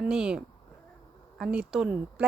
อันนี้ อันนี้ต้นแปร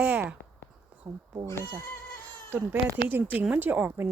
ของปูเลยจ้ะ ต้นแปรที่จริง ๆ มันจะออกเป็น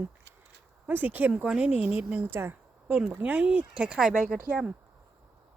มันสีเข้มกว่านี้นี่นิดนึงจ้ะ ต้นบักใหญ่คล้ายๆใบกระเทียม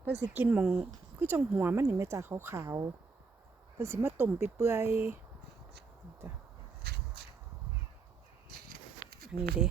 เพิ่นสิกินหมองคือจังหัวมันนี่แม่จ้ะขาวๆเพิ่นสิมาต้มไปเปื่อยๆจ้ะอันนี้เด้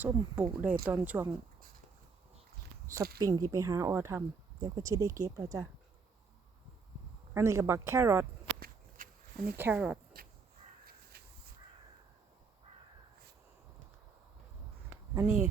ส้มปลูกเลยตอนช่วงสปริงที่ไปหาออทำเดี๋ยวก็จะได้เก็บแล้วจ้ะ อันนี้ก็บักแครอท อันนี้แครอท อันนี้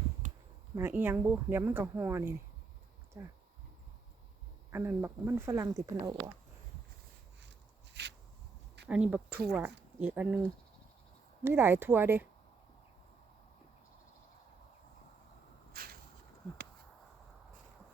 หมาอียังบุเดี๋ยวมันก็หอนี่จ้ะ อันนั้นบักมันฝรั่งที่เพิ่นเอาออก อันนี้บักถั่วอีกอันหนึงมีหลายถั่วเด้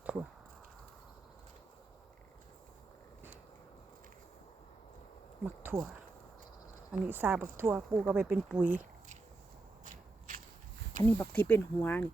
ถั่ว มักถั่ว อันนี้ซาบักถั่วปูกเอาไปเป็นปุ๋ย อันนี้บักที่เป็นหัวนี่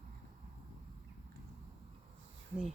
นี่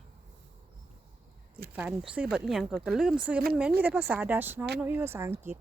สิฟันซื้อบักอีหยังก็ก็ลืมซื้อมันแม่นมีแต่ภาษาดัชเนาะมันบ่มีภาษาอังกฤษ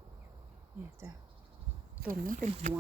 เนี่ยจ้ะต้นมันเป็นหัว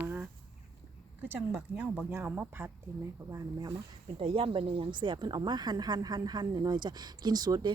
คือจังบักเหย้าบักเหย้าเอามาพัดเห็นไหมเขาว่านแม่เอามาเป็นแต่ย่ำไปในหยังเสียเพิ่นเอามาหั่นหั่นหั่นหั่นหน่อยๆจะกินสูตรเด้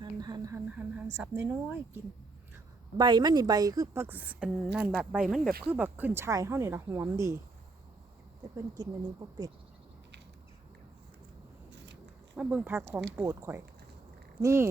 หั่นหั่นหั่นหั่นหั่นสับน้อยๆกิน ใบมันนี่ใบคือผักอันนั่นแบบใบมันแบบคือแบบขึ้นชายเฮานี่ละหอมดี แต่เพิ่นกินอันนี้บ่เป็ดมาเบิ่งผักของโปรดข่อย นี่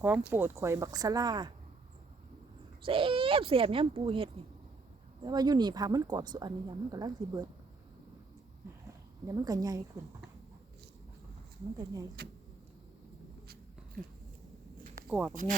ของโปรดข่อยบักสลาเสียบเสียบยามปูเฮ็ดนี่แต่ว่าอยู่นี่ผักมันกรอบสุดอันนี้ยามมันกำลังสิเบิดเดี๋ยวมันก็ใหญ่ขึ้นมันก็ใหญ่ขึ้นกรอบไง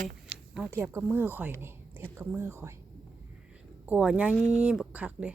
เอาเทียบกับมือข่อยนี่ เทียบกับมือข่อยก่อใหญ่บักคักเด้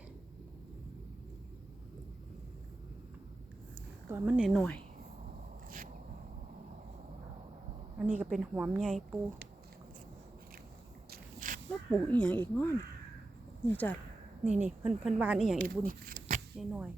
ตัวมันหน่อยๆอันนี้ก็เป็นหอมใหญ่ปูแล้วปูอีหยังอีกน้อนนี่จ้ะนี่นี่เพิ่นเพิ่นวานอีหยังอีกบุนี่หน่อย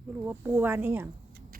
ไม่รู้ว่าปูวานอีหยัง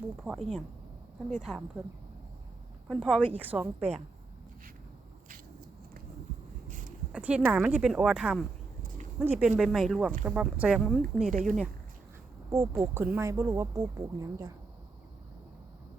ปูเพาะอีหยังท่านได้ถามเพิ่นเพิ่นเพอไปอีกสองแปลง อา ทิตย์หนามันจะเป็นออทำมันจะเป็นใบไม้ร่วงแต่ว่าแสดงว่ามันนี่ได้อยู่เนี่ย ปูปลูกขึ้นใหม่บ่รู้ว่าปูปลูกหยังจ้ะ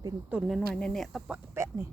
เป็นต้นน้อยๆแน่ๆตะปะแปะนี่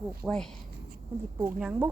ปลูกไว้ มันจะปลูกหยังบุ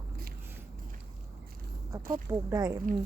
ก็พอปลูกได้อืม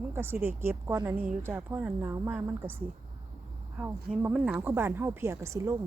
มันก็สิได้เก็บก่อนอันนี้อยู่จ้ะเพราะหนาวมากมันก็สิเฮาเห็นบ่มันหนาวคือบ้านเฮาเพียก็สิลง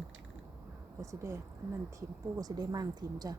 ก็สิได้นั่นถิ่มปูก็สิได้มั่งถิ่มจ้ะ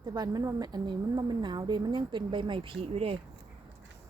แต่บ้านมันว่ามันอันนี้มันบ่แมันหนาวเด้มันยังเป็นใบไม้ผลิอยู่เด้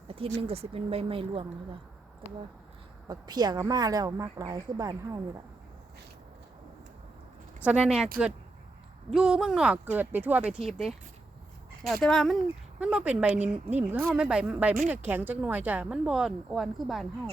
อาทิตย์หนึงก็สิเป็นใบไม้ร่วงเลยจ้ะแต่ว่าบักเพียก็มาแล้วมากหลายคือบ้านเฮานี่ละสนแน่เกิดอยู่เมืองนอกเกิดไปทั่วไปทีบเด้แล้วแต่ว่ามันมันบ่เป็นใบนิ่มนิ่มคือเฮาไม่ใบใบมันจะแข็งจักหน่อยจ้ะมันบอนอ่อนคือบ้านเฮา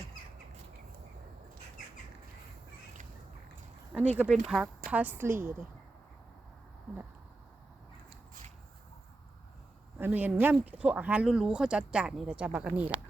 อันนี้ก็เป็นผักพาสลีเด้นั่นแหละอันนี้อันย่ำพวกอาหารรู้ๆเขาจัดจานนี่แหละจ้ะบักอันนี้ล่ะ